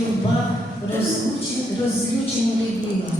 юрба розлючені ревіла.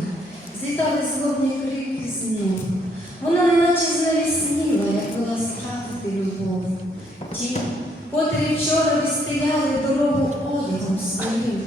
Злітали злобні крики знов. Вона наче знавісніла, як була стратити любов. Ті, котрі вчора вистеляли дорогу одягом своїм,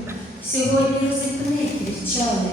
сьогодні розікни кричали,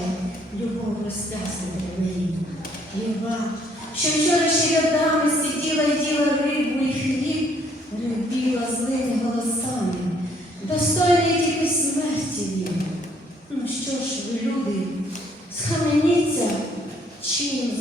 любов розтясти двері. Єва, що вчора ще рядами сиділа і їла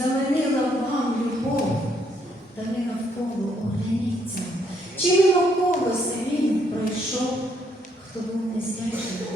чим заманила вам любов, та ви навколо огляніться, чи мимо когось він пройшов, хто був незрячий,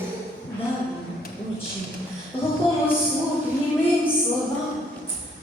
дав очі, глухому слух, німим словам,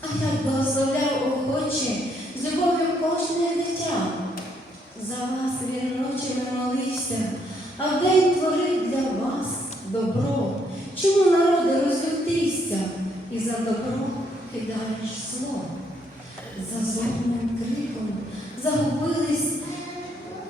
а як благословляв охоче з любов'ю кожне дитя. За вас він ночами молився, а вдень творив для вас добро. Чому народи розлютися і за добро кидаєш слово, За зорним криком загубились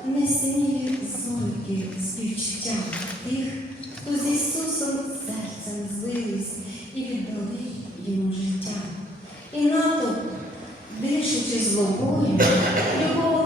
несмілі зойки співчуття тих, хто з Ісусом серцем злились і віддали йому життя. І натовп, дишучи злобою, любов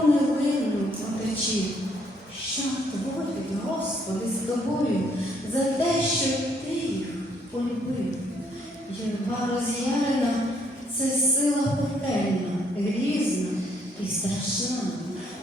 і страшна.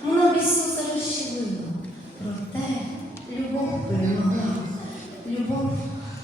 Вона Ісуса розчинила, проте любов перемогла, любов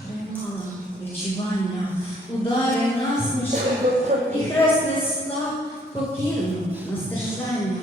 приймала відчування, удари насмішки і хресний слав покірно на страждання.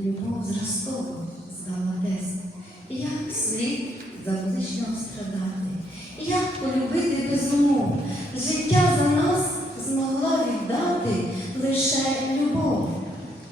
Любов зростова здала тест. Як слід за ближнього страдати, як полюбити без умов. Життя за нас змогла віддати лише любов,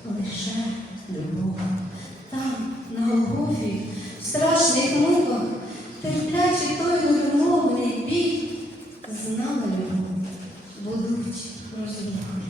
лише любов. Там, на Голгофі, в страшних муках, терплячи той невимовний біль, знала любов, будуть розрухи,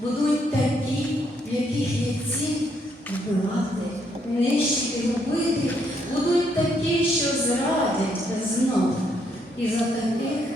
будуть такі, в яких є ціль вбивати, нищити, любити, будуть такі, що зрадять знов. І за таких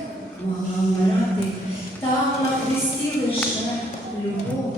могла вмирати. Там на хресті лише любов,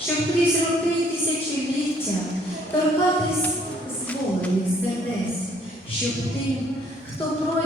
щоб крізь роки тисячоліття торкатись зболених сердець, щоб тим, хто пройде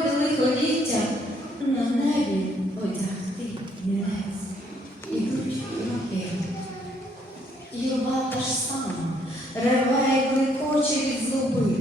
і клекоче від злоби.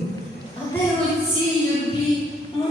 А де оці цій юрбі ми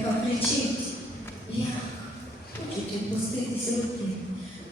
яка кричить, як? Хочуть відпуститись руки.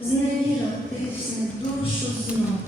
Зневіра тисне душу знову,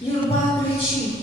юрба кричить,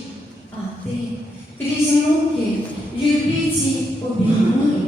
а ти крізь муки в юрбі цій обійми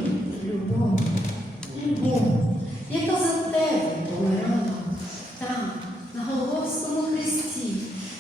любов, любов, яка за тебе помирала там, на Голгофському хресті,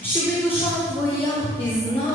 щоб і душа твоя пізнала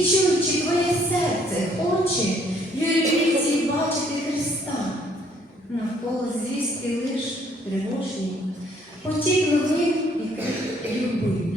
Відчуй, чи твоє серце хоче юрбіці бачити Христа. Навколо звістки лиш тривожні, потік новин і крик люби.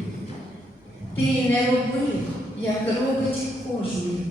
Ти не роби, як робить кожний.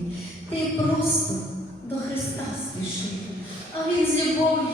Ти просто до Христа спіши, а Він з любов'ю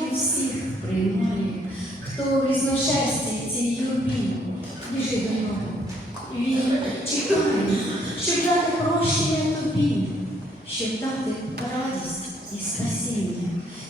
і спасіння,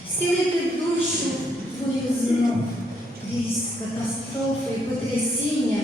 зцілити душу твою знов. Крізь катастрофи і потрясіння,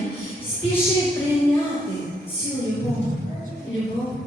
спіши прийняти цю любов, любов,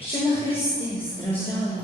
що на Христі страждала,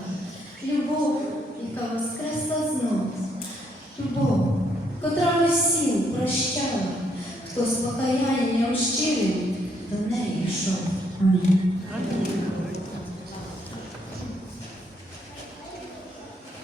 любов, яка воскресла знов, любов, котра усім прощала, хто з покаянням щирим до неї йшов. Амінь.